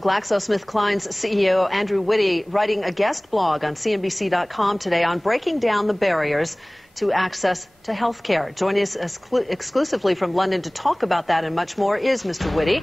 GlaxoSmithKline's CEO Andrew Witty writing a guest blog on CNBC.com today on breaking down the barriers to access to health care. Joining us exclusively from London to talk about that and much more is Mr. Witty.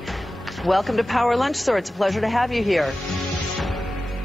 Welcome to Power Lunch, sir. It's a pleasure to have you here.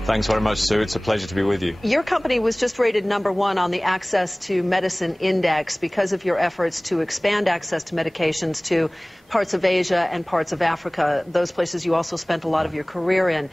Thanks very much, Sue. It's a pleasure to be with you. Your company was just rated number one on the Access to Medicine Index because of your efforts to expand access to medications to parts of Asia and parts of Africa, those places you also spent a lot of your career in.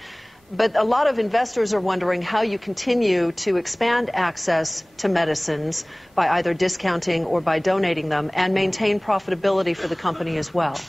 But a lot of investors are wondering how you continue to expand access to medicines by either discounting or by donating them and maintain profitability for the company as well.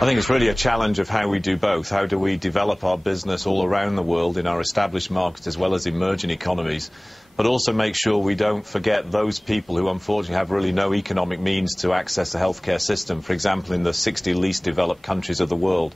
I think it's really a challenge of how we do both. How do we develop our business all around the world in our established markets as well as emerging economies, but also make sure we don't forget those people who unfortunately have really no economic means to access the healthcare system. For example, in the 60 least developed countries of the world.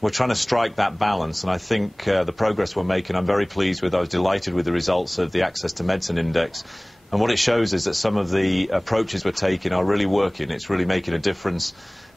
We're trying to strike that balance, and I think uh, the progress we're making, I'm very pleased with. I was delighted with the results of the Access to Medicine Index. And what it shows is that some of the approaches we're taking are really working. It's really making a difference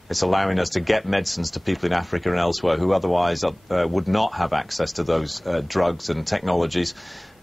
it's allowing us to get medicines to people in Africa and elsewhere who otherwise uh, would not have access to those uh, drugs and technologies.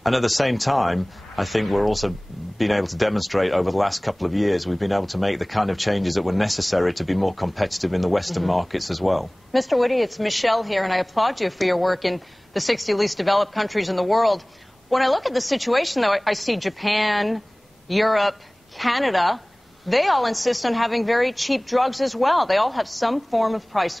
And at the same time, I think we're also being able to demonstrate over the last couple of years we've been able to make the kind of changes that were necessary to be more competitive in the Western mm -hmm. markets as well. Mr. Witty, it's Michelle here, and I applaud you for your work in the 60 least developed countries in the world. When I look at the situation, though, I see Japan, Europe, Canada they all insist on having very cheap drugs as well. They all have some form of price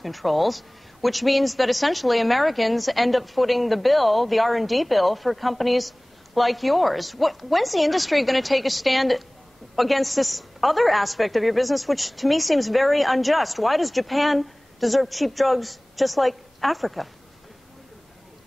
controls, which means that essentially Americans end up footing the bill, the R&D bill, for companies like yours. When's the industry going to take a stand against this other aspect of your business, which to me seems very unjust? Why does Japan deserve cheap drugs just like Africa?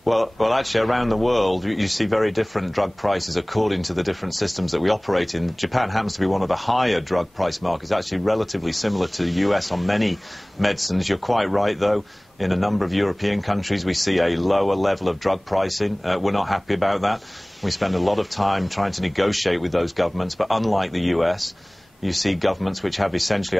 Well, well, actually, around the world, you, see very different drug prices according to the different systems that we operate in. Japan happens to be one of the higher drug price markets, actually relatively similar to the US on many medicines. You're quite right, though. In a number of European countries, we see a lower level of drug pricing. Uh, we're not happy about that. We spend a lot of time trying to negotiate with those governments, but unlike the US, you see governments which have essentially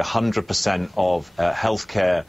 100% of uh, healthcare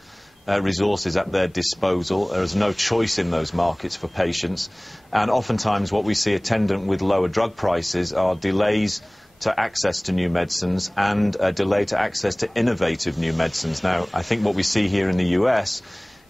uh, resources at their disposal. There is no choice in those markets for patients. And oftentimes what we see attendant with lower drug prices are delays to access to new medicines and a delay to access to innovative new medicines. Now, I think what we see here in the US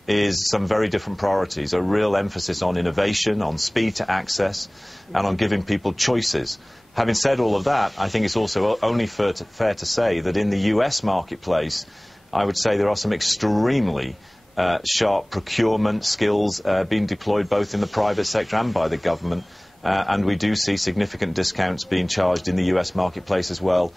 is some very different priorities, a real emphasis on innovation, on speed to access, and on giving people choices. Having said all of that, I think it's also only fair to, fair to say that in the US marketplace, I would say there are some extremely uh, sharp procurement skills uh, being deployed both in the private sector and by the government. Uh, and we do see significant discounts being charged in the US marketplace as well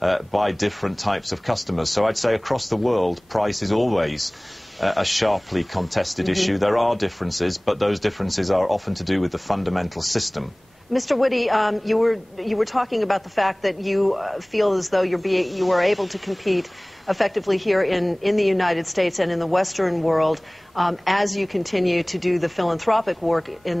uh, by different types of customers. So I'd say across the world, price is always uh, a sharply contested mm -hmm. issue. There are differences, but those differences are often to do with the fundamental system. Mr. Witty, um, you were you were talking about the fact that you uh, feel as though you're being you were able to compete effectively here in, in the United States and in the Western world um, as you continue to do the philanthropic work in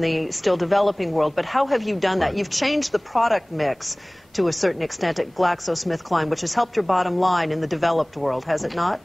the still developing world. But how have you done that? You've changed the product mix to a certain extent at GlaxoSmithKline, which has helped your bottom line in the developed world, has it not?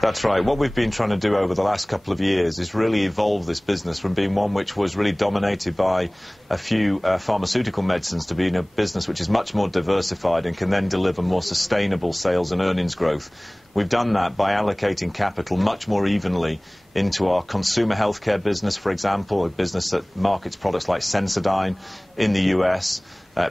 That's right. What we've been trying to do over the last couple of years is really evolve this business from being one which was really dominated by a few uh, pharmaceutical medicines to being a business which is much more diversified and can then deliver more sustainable sales and earnings growth. We've done that by allocating capital much more evenly into our consumer healthcare business, for example, a business that markets products like Sensodyne in the US, uh,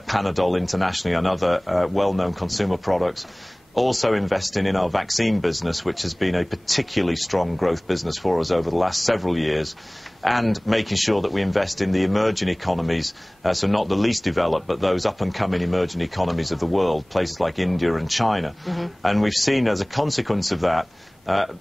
Panadol internationally, and other uh, well-known consumer products also investing in our vaccine business, which has been a particularly strong growth business for us over the last several years, and making sure that we invest in the emerging economies, uh, so not the least developed, but those up-and-coming emerging economies of the world, places like India and China. Mm -hmm. And we've seen as a consequence of that uh,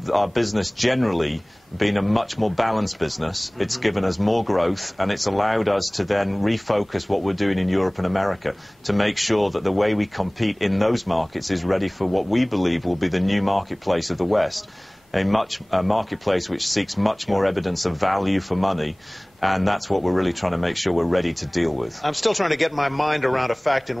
our business generally being a much more balanced business. Mm -hmm. It's given us more growth and it's allowed us to then refocus what we're doing in Europe and America to make sure that the way we compete in those markets is ready for what we believe will be the new marketplace of the West. A much a marketplace which seeks much more evidence of value for money and that's what we're really trying to make sure we're ready to deal with. I'm still trying to get my mind around a fact in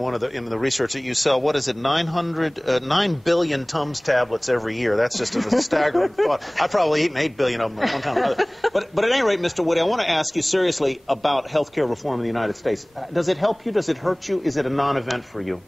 one of the in the research that you sell. What is it? 900, uh, 9 billion Tums tablets every year. That's just a staggering thought. I've probably eaten 8 billion of them at one time or another. But, but at any rate, Mr. Woody, I want to ask you seriously about health care reform in the United States. Uh, does it help you? Does it hurt you? Is it a non-event for you?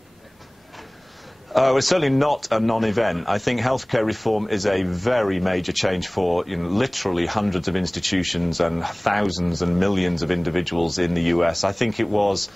Uh, it's certainly not a non-event. I think healthcare reform is a very major change for you know, literally hundreds of institutions and thousands and millions of individuals in the US. I think it was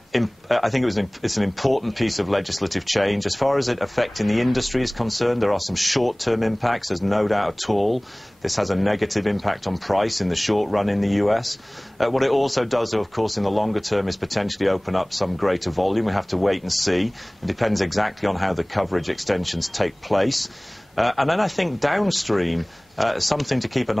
I think it was an, it's an important piece of legislative change. As far as it affecting the industry is concerned, there are some short-term impacts. There's no doubt at all. This has a negative impact on price in the short run in the US. Uh, what it also does, of course, in the longer term is potentially open up some greater volume. We have to wait and see. It depends exactly on how the coverage extensions take place. Uh, and then I think downstream, uh, something to keep an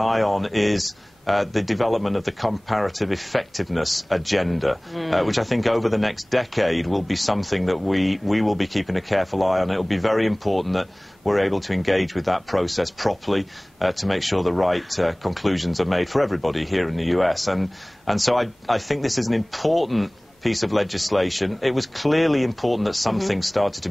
eye on is uh, the development of the comparative effectiveness agenda, mm. uh, which I think over the next decade will be something that we, we will be keeping a careful eye on. It will be very important that we're able to engage with that process properly uh, to make sure the right uh, conclusions are made for everybody here in the US. And, and so I, I think this is an important piece of legislation. It was clearly important that some mm -hmm. started to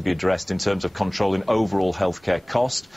be addressed in terms of controlling overall healthcare cost.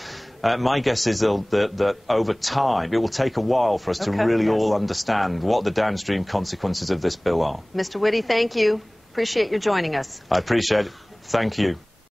Uh, my guess is that, that, over time, it will take a while for us okay, to really yes. all understand what the downstream consequences of this bill are. Mr. Witty, thank you. Appreciate your joining us. I appreciate it. Thank you.